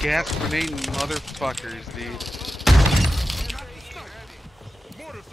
gas grenade motherfuckers, dude.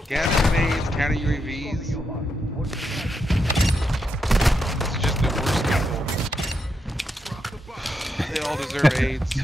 Gas grenades, counter UAVs. It's just the worst people. They all deserve AIDS.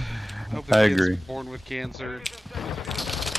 I agree. born with cancer.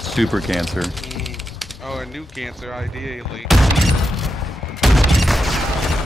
Super cancer. Mm. Oh, a new cancer, ideally.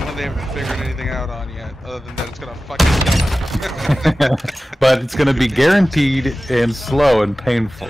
One they haven't figured anything out on yet, other than that it's gonna fucking kill them. but it's gonna be guaranteed and slow and painful.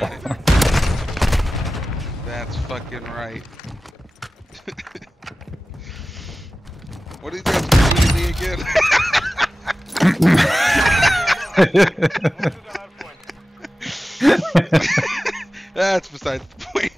That's fucking right. what did you guys repeat me again? That's besides the point.